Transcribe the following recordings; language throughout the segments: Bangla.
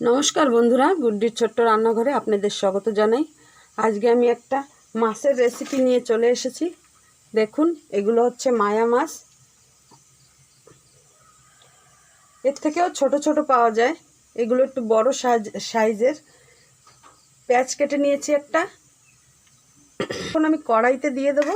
নমস্কার বন্ধুরা, গুড্ডির ছোট্ট রান্নাঘরে আপনাদের স্বাগত জানাই। আজকে আমি একটা মাছের রেসিপি নিয়ে চলে এসেছি। দেখুন, এগুলো হচ্ছে মায়া মাছ। এর থেকেও ছোট ছোট পাওয়া যায়। এগুলো একটু বড় সাইজ, সাইজের। পেঁয়াজ কেটে নিয়েছি একটা। এখন আমি কড়াইতে দিয়ে দেব।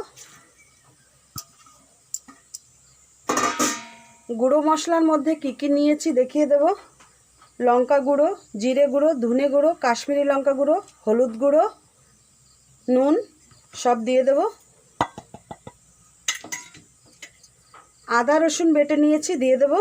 গুঁড়ো মশলার মধ্যে কি কি নিয়েছি দেখিয়ে দেবো। লঙ্কা গুঁড়ো, জিরে গুঁড়ো, ধনে গুঁড়ো, কাশ্মীরি লঙ্কা গুঁড়ো, হলুদ গুঁড়ো, নুন সব দিয়ে দেব। আদা রসুন বেটে নিয়েছি, দিয়ে দেব।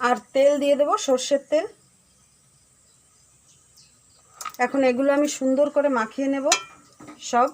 আর তেল দিয়ে দেব, সর্ষের তেল। এখন এগুলো আমি সুন্দর করে মাখিয়ে নেব সব।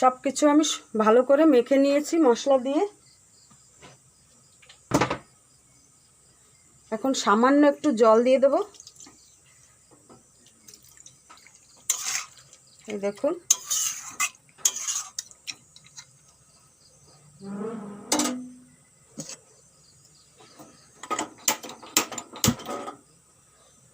সব কিছু আমি ভালো করে মেখে নিয়েছি, মশলা দিয়ে। এখন সামান্য একটু জল দিয়ে দেব। এই দেখুন।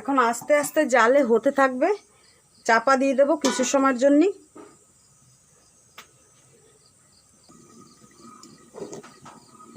এখন আস্তে আস্তে জালে হতে থাকবে। চাপা দিয়ে দেবো কিছু সময়ের জন্য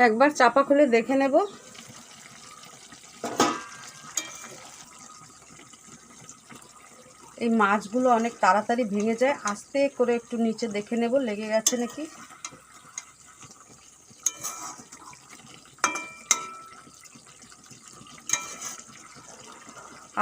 একবার চাপা খুলে দেখে নেব। এই মাছগুলো অনেক তাড়াতাড়ি ভেঙে যায়। আস্তে করে একটু নিচে দেখে নেব, লেগে গেছে নাকি?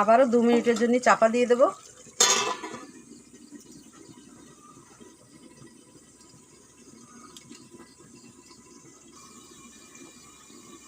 আবারও দু মিনিটের জন্য চাপা দিয়ে দেবো।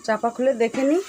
চাপা খুলে দেখে নিই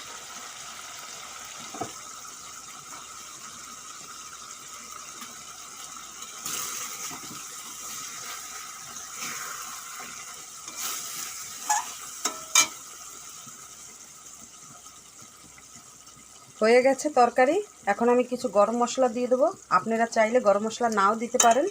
হয়ে গেছে তরকারি। এখন আমি কিছু গরম মশলা দিয়ে দেবো। আপনারা চাইলে গরম মশলা নাও দিতে পারেন।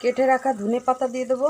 কেটে রাখা ধনে পাতা দিয়ে দেবো।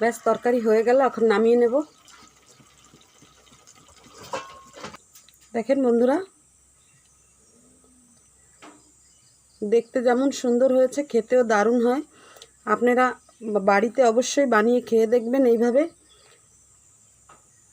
ব্যাস তরকারি হয়ে গেল এখন নামিয়ে নেব। দেখেন বন্ধুরা, দেখতে যেমন সুন্দর হয়েছে, খেতেও দারুণ হয়। আপনারা বাড়িতে অবশ্যই বানিয়ে খেয়ে দেখবেন এইভাবে।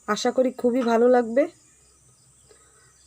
আশা করি খুবই ভালো লাগবে।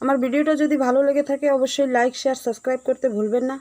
আমার ভিডিওটা যদি ভালো লেগে থাকে, অবশ্যই লাইক, শেয়ার, সাবস্ক্রাইব করতে ভুলবেন না।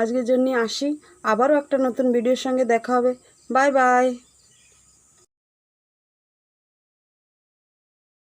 আজকের জন্য আসি। আবারও একটা নতুন ভিডিওর সঙ্গে দেখা হবে। Bye bye.